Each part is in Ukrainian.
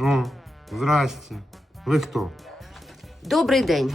О, здрасте. Ви хто? Добрий день.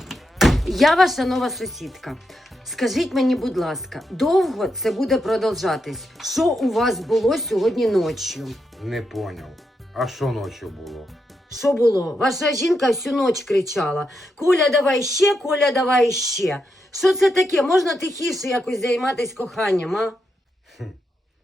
Я ваша нова сусідка. Скажіть мені, будь ласка, довго це буде продовжатись? Що у вас було сьогодні ночі? Не поняв. А що ночі було? Що було? Ваша жінка всю ніч кричала: Коля, давай ще, Коля, давай ще. Що це таке? Можна тихіше якось займатися коханням, а?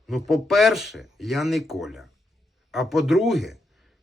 Ну, по-перше, я не Коля. А по-друге,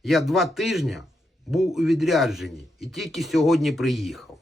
я два тижні був у відрядженні і тільки сьогодні приїхав.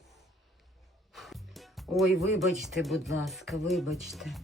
Ой, вибачте, будь ласка, вибачте.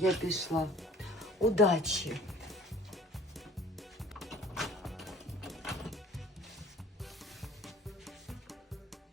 Я пішла. Удачі.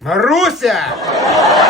Маруся!